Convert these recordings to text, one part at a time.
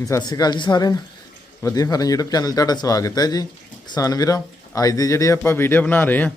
ਸਤਿ ਸ਼੍ਰੀ ਅਕਾਲ ਜੀ ਸਾਰਿਆਂ ਨੂੰ। ਵਧੀਆ ਫਰਨ YouTube ਚੈਨਲ ਤੁਹਾਡਾ ਸਵਾਗਤ ਹੈ ਜੀ। ਕਿਸਾਨ ਵੀਰੋ, ਅੱਜ ਦੀ ਜਿਹੜੀ ਆਪਾਂ ਵੀਡੀਓ ਬਣਾ ਰਹੇ ਹਾਂ,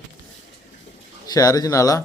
ਸ਼ਹਿਰ ਜਨਾਲਾ,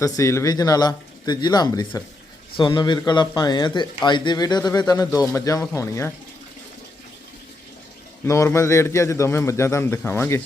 ਤਹਿਸੀਲ ਵੀ ਜਨਾਲਾ ਤੇ ਜ਼ਿਲ੍ਹਾ ਅੰਮ੍ਰਿਤਸਰ। ਸੋਨੂ ਵੀਰ ਕੋਲ ਆਪਾਂ ਆਏ ਆ ਤੇ ਅੱਜ ਦੀ ਵੀਡੀਓ ਦੇ ਵਿੱਚ ਤੁਹਾਨੂੰ ਦੋ ਮੱਝਾਂ ਵਿਖਾਉਣੀਆਂ। ਨੋਰਮਲ ਰੇਟ 'ਚ ਅੱਜ ਦੋਵੇਂ ਮੱਝਾਂ ਤੁਹਾਨੂੰ ਦਿਖਾਵਾਂਗੇ।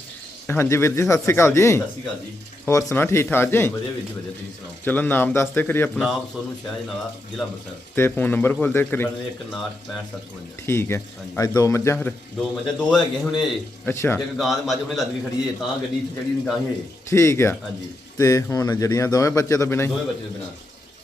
ਹਾਂਜੀ ਵੀਰ ਜੀ ਸਤਿ ਸ਼੍ਰੀ ਅਕਾਲ ਜੀ। ਸਤਿ ਸ਼੍ਰੀ ਅਕਾਲ ਜੀ। ਹੋਰ ਸੁਣਾ ਠੀਕ ਠਾਕ ਜੀ? ਵਧੀਆ ਵੀਰ ਜੀ ਵਧੀਆ ਤੁਸੀਂ ਸੁਣਾਓ? ਚਲੋ ਨਾਮ ਦੱਸ ਤੇ ਕਰੀ ਆਪਣਾ। ਨਾਮ ਸੋਨੂੰ ਸ਼ਾਹ ਨਾਲਾ ਜ਼ਿਲ੍ਹਾ ਅੰਮ੍ਰਿਤਸਰ। ਤੇ ਫੋਨ ਨੰਬਰ ਬੋਲ ਦੇ ਕਰੀ। 9165 ਠੀਕ ਹੈ। ਅੱਜ ਦੋ ਮੱਝਾਂ ਫਿਰ? ਦੋ ਮੱਝਾਂ ਦੋ ਹੈਗੀਆਂ ਹੁਣੇ ਅੱਛਾ। ਇੱਕ ਗਾਂ ਦੇ ਮੱਝ ਹੁਣੇ ਲੱਦ ਕੇ ਖੜੀ ਹੈ ਤਾਂ ਗੱਡੀ ਇੱਥੇ ਚੜੀ ਨਹੀਂ ਤਾਂ ਹੀ ਠੀਕ ਆ। ਹਾਂਜੀ। ਤੇ ਹੁਣ ਜਿਹੜੀਆਂ ਦੋਵੇਂ ਬੱਚੇ ਤੋਂ ਬਿਨਾਂ ਹੀ? ਦੋਵੇਂ ਬੱਚੇ ਦੇ ਬਿਨਾ।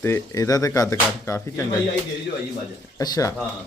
ਤੇ ਇਹਦਾ ਤੇ ਕੱਦ ਕੱਦ ਕਾਫੀ ਚੰਗਾ ਭਾਈ ਜੀ। ਆਈ ਡੇਰੀ ਜੋ ਆਈ ਮੱਝ। ਅੱਛਾ। ਹਾਂ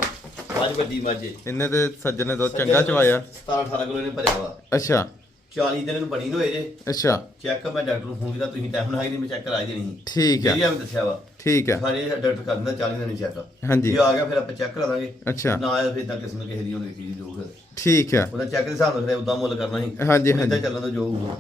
ਮੱਝ ਵੱਡੀ ਮੱਝ ਹੈ ਇਹਨੇ ਤੇ ਸੱਜਣੇ ਦੁੱਧ ਚੰਗਾ ਚਵਾਇਆ। 17 18 ਕਿਲੋ ਨੇ ਭਰਿਆ ਵਾ। ਅੱਛਾ। 40 ਦਿਨ ਨੂੰ ਬਣੀ ਨੂੰ ਹੋਏ ਜੇ। ਅੱਛਾ। ਚੈੱਕ ਮੈਂ ਡਾਕਟਰ ਨੂੰ ਫੋਨ ਕੀਤਾ ਤੁਸੀਂ ਟਾਈਮ ਨਾਲ ਆਈ ਨਹੀਂ ਮੈਂ ਚੈੱਕ ਕਰਾ ਦੇਣੀ ਸੀ। ਠੀਕ ਆ। ਜਿਹੜੀ ਆ ਮੈਂ ਦੱਸਿਆ ਵਾ। ਠੀਕ ਆ। ਸਾਰੇ ਡਾਕਟਰ ਕਰ ਦਿੰਦਾ 40 ਦਿਨ ਚੈੱਕ। ਹਾਂਜੀ। ਜੇ ਆ ਗਿਆ ਫਿਰ ਆਪਾਂ ਚੈੱਕ ਕਰਾ ਦਾਂਗੇ। ਅੱਛਾ। ਨਾ ਆਇਆ ਫਿਰ ਤਾਂ ਕਿਸੇ ਨੂੰ ਕਿਸੇ ਦੀ ਹੋਣੀ ਚੀਜ਼ ਜੋ ਫਿਰ ਠੀਕ ਆ। ਉਹਦਾ ਚੈੱਕ ਦੇ ਹਿਸਾਬ ਨਾਲ ਫਿਰ ਉਦਾਂ ਮੁੱਲ ਕਰਨਾ ਸੀ। ਹਾਂਜੀ, ਏਦਾਂ ਹਾਂਜੀ। ਚੱਲਣ ਦਾ ਜੋ ਹੋਊਗਾ।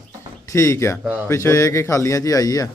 ਠੀਕ ਆ। ਹਾਂ। ਪਿੱਛੋਂ ਇਹ ਕਿ ਖਾਲੀਆਂ ਜੀ ਆਈ ਆ।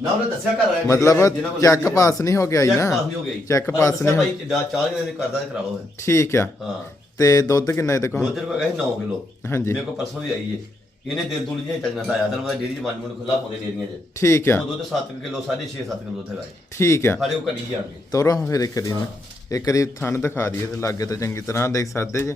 ਨਾ ਉਹਨੇ ਦੱਸਿਆ ਘਰ ਆਇਆ ਮਤਲਬ ਚੈੱਕ ਪਾਸ ਨਹੀਂ ਹੋ ਗਿਆ ਜੀ ਚੈੱਕ ਨਾ। ਪਾਸ ਨਹੀਂ ਹੋ ਗਿਆ ਜੀ। ਚੈੱਕ ਪਰ ਪਾਸ ਦੱਸਿਆ ਨਹੀਂ ਭਾਈ ਜਾ 40 ਦਿਨ ਕਰਦਾ ਤੇ ਕਰਾ ਲਓ ਫਿਰ। ਠੀਕ ਆ। ਹਾਂ। ਤੇ ਦੁੱਧ ਕਿੰਨਾ ਇਹਦੇ ਕੋਲ? ਦੁੱਧ ਰੁਪਏ ਕਹੇ 9 ਕਿਲੋ। ਹਾਂਜੀ। ਮੇਰੇ ਕੋਲ ਪਰਸੋਂ ਵੀ ਆਈ ਏ। ਇਹਨੇ ਦਿਲ ਦੁਲ ਜਿਹਾ ਚੱਲਣਾ ਤਾਂ ਆਇਆ ਤੈਨੂੰ ਪਤਾ ਡੇਰੀ ਚ ਮਨ ਖੁੱਲਾ ਪਾਉਂਦੇ ਡੇਰੀਆਂ 'ਚ। ਠੀਕ ਆ। ਉਹ ਦੁੱਧ 7 ਕਿਲੋ 6.5 7 ਕਿਲੋ ਉੱਥੇ ਗਾਏ ਠੀਕ ਆ। ਸਾਡੇ ਉਹ ਘੜੀ ਜਾਣਗੇ ਤੋਰੋ ਫਿਰ ਇੱਕ ਵਾਰੀ ਨਾ ਇੱਕ ਵਾਰੀ ਥਣ ਦਿਖਾ ਦਈਏ ਤੇ ਲਾਗੇ ਤਾਂ ਚੰਗੀ ਤਰ੍ਹਾਂ ਦੇਖ ਸਕਦੇ ਜੇ।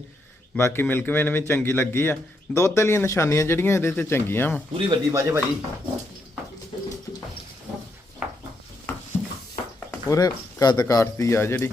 ਬਾਕੀ ਮਿਲਕ ਵੇਨ ਵੀ ਚੰਗੀ ਲੱਗੀ ਆ। ਦੁੱਧ ਵਾਲੀਆਂ ਨਿਸ਼ਾਨੀਆਂ ਜਿਹੜੀਆਂ ਇਹਦੇ ਤੇ ਚੰਗੀਆਂ ਵਾ। ਪੂਰੀ ਵੱਡੀ ਮਾਝੇ ਭਾਜੀ। ਪੂਰੇ ਕੱਦ ਕਾਟਦੀ ਆ ਜਿਹੜੀ।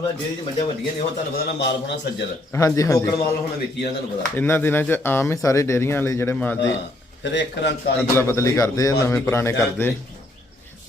ਤੁਹਾਨੂੰ ਪਤਾ ਡੇਰੀ ਚ ਮੱਝਾਂ ਵੱਡੀਆਂ ਨੇ ਹੁਣ ਤੁਹਾਨੂੰ ਪਤਾ ਨਾ ਮਾਲ ਹੋਣਾ ਸੱਜਰ। ਹਾਂਜੀ ਹਾਂਜੀ। ਟੋਕਣ ਮਾਲ ਹੋਣਾ ਵੇਚੀ ਜਾਂਦਾ ਤੁਹਾਨੂੰ ਪਤਾ। ਇਹਨਾਂ ਦਿਨਾਂ 'ਚ ਆਮ ਹੀ ਸਾਰੇ ਡੇਰੀਆਂ ਵਾਲੇ ਜਿਹੜੇ ਮਾਲ ਦੀ ਹਾਂ ਫਿਰ ਇੱਕ ਰੰਗ ਕਾਲੀ ਅਦਲਾ ਬਦਲੀ ਕਰਦੇ ਆ ਨਵੇਂ ਪੁਰਾਣੇ ਕਰਦੇ।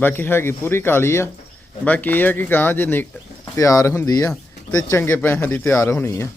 ਬਾਕੀ ਹੈਗੀ ਪੂਰੀ ਕਾਲੀ ਆ। ਬਾਕੀ ਇਹ ਆ ਕਿ ਗਾਂ ਜੇ ਨਿਕ- ਤਿਆਰ ਹੁੰਦੀ ਆ ਤੇ ਚੰਗੇ ਪੈਸਿਆਂ ਦੀ ਤਿਆਰ ਹੋਣੀ ਆ।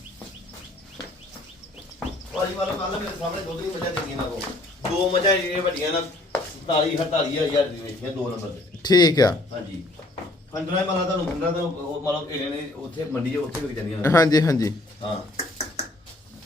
ਭਾਜੀ ਵਾਲੋ ਕੱਲ ਮੇਰੇ ਸਾਹਮਣੇ ਦੁੱਧ ਦੀ ਮੱਝਾਂ ਦੇਣੀਆਂ ਨਾ ਕੋ ਦੋ ਮੱਝਾਂ ਜਿਹੜੀਆਂ ਵੱਡੀਆਂ ਨਾ 47 48000 ਦੀ ਵੇਚੀਆਂ ਦੋ ਨੰਬਰ ਤੇ ਠੀਕ ਆ। ਹਾਂਜੀ। ਮਾਲਾ ਤੁਹਾਨੂੰ ਪੰਦਰਾਂ ਦਾ ਉਹ ਮਾਲਾ ਕਿਹੜੇ ਨੇ ਉੱਥੇ ਮੰਡੀ 'ਚ ਉੱਥੇ ਵਿਕ ਜਾਂਦੀਆਂ ਨੇ। ਹਾਂਜੀ ਹਾਂਜੀ। ਹਾਂ।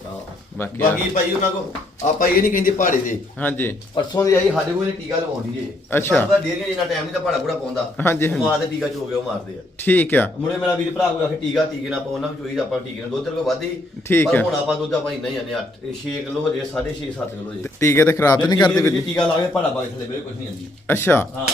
ਹਾਂ। ਬਾਕੀ ਬਾਕੀ ਭਾਈ ਉਹਨਾਂ ਕੋ ਆਪਾਂ ਇਹ ਨਹੀਂ ਕਹਿੰਦੇ ਪਹਾੜੇ ਦੇ ਹਾਂਜੀ। ਪਰਸੋਂ ਦੀ ਆਈ ਸਾਡੇ ਕੋਲ ਇਹਨੇ ਟੀਕਾ ਲਵਾਉਂਦੀ ਜੇ। ਅੱਛਾ। ਸਾਨੂੰ ਡੇਰੀਆਂ ਜਿੰਨਾ ਟਾਈਮ ਨਹੀਂ ਤਾਂ ਪਹਾੜਾ ਪੂੜਾ ਪਾਉਂਦਾ। ਹਾਂਜੀ, ਹਾਂਜੀ। ਮਾਂ ਦੇ ਟੀਕਾ ਚੋ ਕੇ ਉਹ ਮਾਰਦੇ ਆ। ਠੀਕ ਆ। ਮੁੰਡੇ ਮੇਰਾ ਵੀਰ ਭਰਾ ਕੋਈ ਆਖੇ ਟੀਕਾ ਟੀਕੇ ਨਾਲ ਆਪਾਂ ਉਹਨਾਂ ਵਿੱਚ ਹੋਈ ਤਾਂ ਆਪਾਂ ਟੀਕੇ ਨਾਲ ਦੁੱਧ ਰੁਪਏ ਵੱਧ ਹੀ। ਠੀਕ ਪਰ ਹੈ। ਹੁਣ ਆਪਾਂ ਦੁੱਧ ਆਪਾਂ ਇੰਨਾ ਹੀ ਆਨੇ 8 6 ਕਿਲੋ ਹੋ ਜੇ 6.5 7 ਕਿਲੋ ਜੇ ਤੇ ਟੀਕੇ ਤੇ ਖਰਾਬ ਤਾਂ ਨਹੀਂ ਕਰਦੇ ਵੀਰ? ਜੀ ਟੀਕਾ ਲਾ ਕੇ ਪਹਾੜਾ ਪਾ ਕੇ ਥੱਲੇ ਕੁਝ ਨਹੀਂ ਆਂਦੀ। ਅੱਛਾ। ਹਾਂ।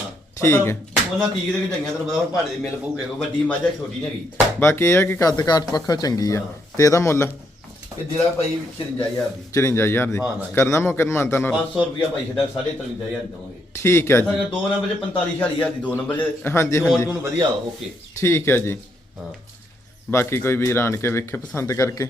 ਠੀਕ ਹੈ। ਉਹਨਾਂ ਟੀਕੇ ਦੇ ਵੀ ਚੰਗੀਆਂ ਤੈਨੂੰ ਪਤਾ ਹੁਣ ਪਹਾੜੇ ਦੇ ਮਿਲ ਪਊਗੇ ਕੋਈ ਵੱਡੀ ਮਾਝਾ ਛੋਟੀ ਨਹੀਂ ਹੈਗੀ। ਬਾਕੀ ਇਹ ਆ ਕਿ ਕੱਦ ਕਾਠ ਪੱਖੋਂ ਚੰਗੀ ਆ ਹਾਂ। ਤੇ ਇਹਦਾ ਮੁੱਲ। ਇਹ ਦਿਲਾ ਭਾਈ 54000 ਦੀ। 54000 ਦੀ। ਹਾਂ, ਨਾ ਜੀ। ਕਰਨਾ ਮੌਕੇ ਤੇ ਮਾਨਤਾ ਨਾਲ। 500 ਰੁਪਿਆ ਭਾਈ ਛੱਡਾ 23500 ਦਵਾਂਗੇ। ਠੀਕ ਹੈ ਜੀ। ਦੋ ਨੰਬਰ 'ਚ 45 40000 ਦੀ ਦੋ ਨੰਬਰ 'ਚ ਹਾਂਜੀ, ਚੋਣ ਹਾਂਜੀ। ਚੂਣ ਵਧੀਆ ਓਕੇ। ਠੀਕ ਹੈ ਜੀ। ਹਾਂ। ਬਾਕੀ ਕੋਈ ਵੀਰ ਆਣ ਕੇ ਵੇਖੇ ਪਸੰਦ ਕਰਕੇ।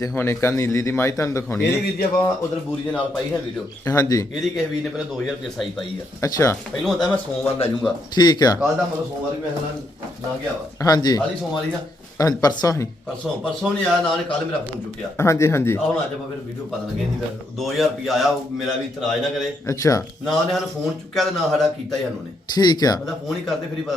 ਤੇ ਹੁਣ ਇੱਕ ਆ ਨੀਲੀ ਦੀ ਮਾਈ ਤੁਹਾਨੂੰ ਦਿਖਾਉਣੀ ਇਹਦੀ ਹੈ ਵੀਰ ਜੀ ਆਪਾਂ ਉਧਰ ਬੂਰੀ ਦੇ ਨਾਲ ਪਾਈ ਹੈ ਵੀਡੀਓ ਹਾਂਜੀ। ਇਹਦੀ ਕਿਸੇ ਵੀਰ ਨੇ ਪਹਿਲਾਂ 2000 ਰੁਪਏ ਸਾਈ ਪਾਈ ਆ। ਅੱਛਾ। ਪਹਿਲਾਂ ਹੁੰਦਾ ਮੈਂ ਸੋਮਵਾਰ ਲੈ ਜਾਊਂਗਾ। ਠੀਕ ਆ। ਕੱਲ ਦਾ ਮਤਲਬ ਸੋਮਵਾਰ ਵੀ ਮੈਂ ਹਲਾ ਨਾ ਗਿਆ ਵਾ। ਹਾਂਜੀ। ਕੱਲ ਹੀ ਸੋਮਵਾਰ ਨਾ ਹਾਂਜੀ ਪਰਸੋਂ ਹੀ। ਪਰਸੋਂ ਪਰਸੋਂ ਨਹੀਂ ਆਇਆ ਨਾ ਨੇ ਕੱਲ ਮੇਰਾ ਫੋਨ ਚੁੱਕਿਆ। ਹਾਂਜੀ ਹਾਂਜੀ। ਆ ਹੁਣ ਅੱਜ ਆਪਾਂ ਫਿਰ ਵੀਡੀਓ ਪਤਾ ਲੱਗੇ ਫਿਰ 2000 ਰੁਪਏ ਆਇਆ ਉਹ ਮੇਰਾ ਵੀ ਇਤਰਾਜ਼ ਨਾ ਕਰੇ। ਅੱਛਾ। ਨਾ ਉਹਨੇ ਸਾਨੂੰ ਫੋਨ ਚੁੱਕਿਆ ਤੇ ਨਾ ਸਾਡਾ ਕੀਤਾ ਹੀ ਸਾਨੂੰ ਨੇ ਠੀਕ ਆ। ਮਤਲਬ ਫੋਨ ਹੀ ਕਰਦੇ ਫਿਰ ਹੀ ਪਤਾ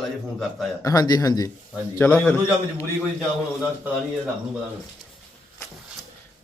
ਲੱਗੇ ਫੋਨ ਕਰਤਾ ਆ। ਹਾਂਜੀ ਹਾਂਜੀ। ਹਾਂਜੀ। ਚਲੋ ਫਿਰ। ਉਹਨੂੰ ਜਾਂ ਮਜਬੂਰੀ ਕੋਈ ਜਾਂ ਹੁਣ ਉਹਦਾ ਪਤਾ ਨਹੀਂ ਇਹ ਰੱਬ ਨੂੰ ਪਤਾ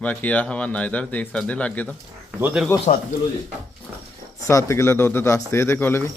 ਬਾਕੀ ਆ ਹਵਾਨਾ ਇਹਦਾ ਵੀ ਦੇਖ ਸਕਦੇ ਲਾਗੇ ਤੋਂ। ਦੁੱਧ ਤੇਰੇ ਕੋਲ 7 ਕਿਲੋ ਜੀ। 7 ਕਿਲੋ ਦੁੱਧ ਦੱਸਦੇ ਇਹਦੇ ਕੋਲ ਵੀ।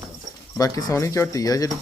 ਬਾਕੀ ਸੋਹਣੀ ਝੋਟੀ ਆ ਜਿਹੜੀ।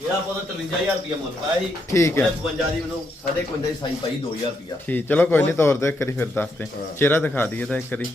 ਇਹਦਾ ਆਪਾਂ 53000 ਰੁਪਏ ਮੁੱਲ ਪਾਇਆ ਸੀ ਠੀਕ ਹੈ। ਉਹਨੇ 52 ਦੀ ਮੈਨੂੰ 55 ਦੀ ਸਾਈ ਪਾਈ 2000 ਰੁਪਿਆ ਠੀਕ ਚਲੋ ਕੋਈ ਨਹੀਂ ਤੋਰ ਦੇ ਇੱਕ ਵਾਰੀ ਫਿਰ ਦੱਸਦੇ ਹਾਂ। ਚਿਹਰਾ ਦਿਖਾ ਦਈਏ ਤਾਂ ਇੱਕ ਵਾਰੀ।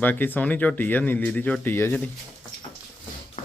ਬਾਕੀ ਸੋਹਣੀ ਝੋਟੀ ਆ ਨੀਲੀ ਦੀ ਝੋਟੀ ਆ ਜਿਹੜੀ।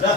ਲੈ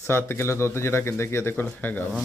7 ਕਿਲੋ ਦੁੱਧ ਜਿਹੜਾ ਕਹਿੰਦੇ ਕਿ ਇਹਦੇ ਕੋਲ ਹੈਗਾ ਵਾ।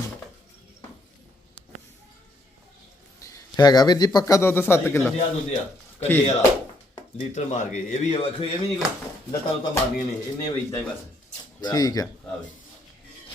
ਹੈਗਾ ਵੀਰ ਜੀ ਪੱਕਾ ਦੁੱਧ 7 ਕਿਲੋ। ਦੁੱਧ ਆ ਠੀਕ। ਵਾਲਾ। ਲੀਟਰ ਮਾਰ ਗਏ ਇਹ ਵੀ ਵੇਖੋ ਇਹ ਵੀ ਨਹੀਂ ਕੋਈ ਲੱਤਾਂ ਲੁੱਤਾਂ ਮਾਰਨੀਆਂ ਨੇ ਇਹਨੇ ਵੀ ਇਦਾਂ ਹੀ ਬਸ। ਠੀਕ ਹੈ। ਆ ਵੇ।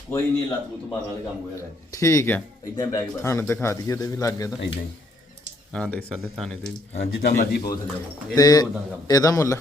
ਕੋਈ ਨਹੀਂ ਲੱਤ ਲੁੱਤ ਮਾਰਨ ਵਾਲੇ ਕੰਮ ਹੋਇਆ ਠੀਕ ਹੈ। ਇਦਾਂ ਬੈਗ ਬਸ। ਸਾਨੂੰ ਦਿਖਾ ਦਈਏ ਇਹਦੇ ਵੀ ਲੱਗੇ ਤਾਂ। ਇਦਾਂ ਹੀ। ਹਾਂ ਦੇਖ ਸਕਦੇ ਥਾਣੇ ਦੇ ਵੀ। ਹਾਂ ਜਿੱਦਾਂ ਮਰਜ਼ੀ ਬਹੁਤ ਜਾਓ ਤੇ ਇਹਦਾ ਮੁੱਲ?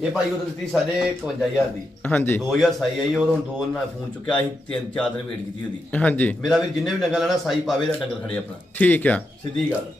ਇਹ ਭਾਈ ਉਹ ਦਿੱਤੀ ਸਾਡੇ 51000 ਦੀ। ਹਾਂਜੀ। 2000 ਸਾਈ ਆਈ ਹੁਣ ਦੋ ਨਾਲ ਫੋਨ ਚੁੱਕਿਆ ਅਸੀਂ ਤਿੰਨ ਚਾਰ ਦਿਨ ਵੇਟ ਕੀਤੀ ਉਹਦੀ। ਹਾਂਜੀ। ਮੇਰਾ ਵੀ ਜਿੰਨੇ ਵੀ ਨੰਗਲ ਲੈਣਾ ਸਾਈ ਪਾਵੇ ਦਾ ਡੰਗਲ ਖੜੇ ਆਪਣਾ। ਠੀਕ ਆ। ਸਿੱਧੀ ਗੱਲ।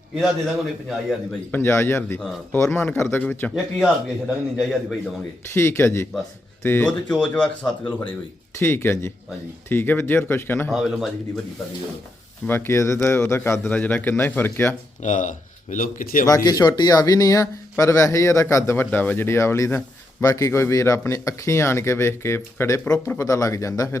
ਇਹਦਾ ਦੇ ਦਾਂਗੇ ਉਹਨੇ 50000 ਦੀ ਭਾਈ। 50000 ਦੀ। ਹਾਂ। ਹੋਰ ਮਾਨ ਕਰ ਦੋਗੇ ਵਿੱਚੋਂ? 1000 ਰੁਪਏ ਛੱਡਾਂਗੇ 59000 ਦੀ ਭਾਈ ਦਵਾਂਗੇ। ਠੀਕ ਹੈ ਜੀ। ਬਸ। ਤੇ- ਦੁੱਧ ਚੋਚ ਵਾਕ 7 ਕਿਲੋ ਫੜੇ ਹੋਈ ਠੀਕ ਹੈ ਜੀ। ਹਾਂਜੀ। ਠੀਕ ਹੈ ਵੀਰ ਜੀ ਹੋਰ ਕੁਝ ਕਹਿਣਾ? ਹੈ? ਵੇਲੋ ਮਾਜੀ ਕਿੱਡੀ ਵੱਡੀ ਉਹ ਬਾਕੀ ਇਹਦੇ ਤਾਂ ਉਹਦਾ ਕੱਦ ਦਾ ਜਿਹੜਾ ਕਿੰਨਾ ਹੀ ਫ਼ਰਕ ਆ। ਆ ਵੇਲੋ ਕਿੱਥੇ ਬਾਕੀ ਆਉਂਦੀ ਹੈ। ਛੋਟੀ ਆ ਵੀ ਨਹੀਂ ਆ ਪਰ ਵੈਸੇ ਹੀ ਇਹਦਾ ਕੱਦ ਵੱਡਾ ਵਾ ਜਿਹੜੀ ਆਵਲੀ ਦਾ। ਬਾਕੀ ਕੋਈ ਵੀਰ ਆਪਣੀ ਅੱਖੀਂ ਆਣ ਕੇ ਵੇਖ ਕੇ ਖੜੇ ਪ੍ਰੋਪਰ ਪਤਾ ਲੱਗ ਜਾਂਦਾ ਫਿਰ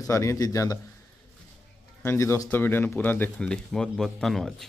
ਸਾਰੀਆਂ ਚੀਜ਼ਾਂ ਦਾ। ਹਾਂਜੀ ਦੋਸਤੋ ਵੀਡੀਓ ਨੂੰ ਪੂਰਾ ਦੇਖਣ ਲਈ ਬਹੁਤ ਬਹੁਤ ਧੰਨਵਾਦ ਜੀ।